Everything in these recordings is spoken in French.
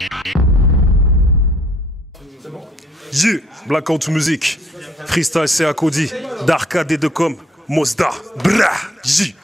Yeah, Blackout Music, Freestyle c'est à Cody, Darka D2Com, Mosda, Bra, J.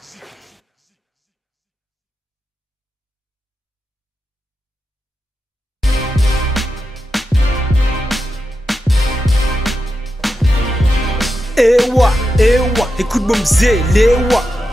Eh ouais, écoute mon mzé, les.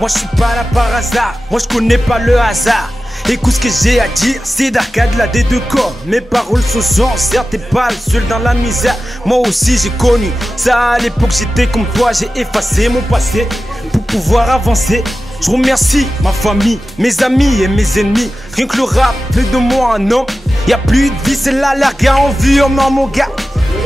Moi je suis pas là par hasard, moi je connais pas le hasard. Écoute ce que j'ai à dire, c'est d'arcade la des deux corps. Mes paroles sont sans, certes t'es pas le seul dans la misère. Moi aussi j'ai connu ça à l'époque, j'étais comme toi, j'ai effacé mon passé pour pouvoir avancer. Je remercie ma famille, mes amis et mes ennemis. Rien que le rap fait de moi un homme. Y a plus de vie, c'est là la en vue, non mon gars.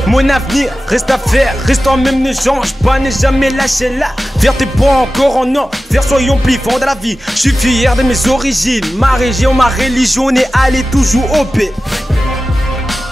Mon avenir reste à faire, restant même ne change pas, n'est jamais lâché là. Faire tes points encore en or, faire soyons plus forts dans la vie. Je suis fier de mes origines, ma région, ma religion est allée toujours au paix.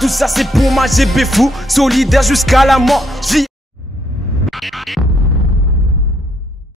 Tout ça c'est pour ma GB fou, solidaire jusqu'à la mort.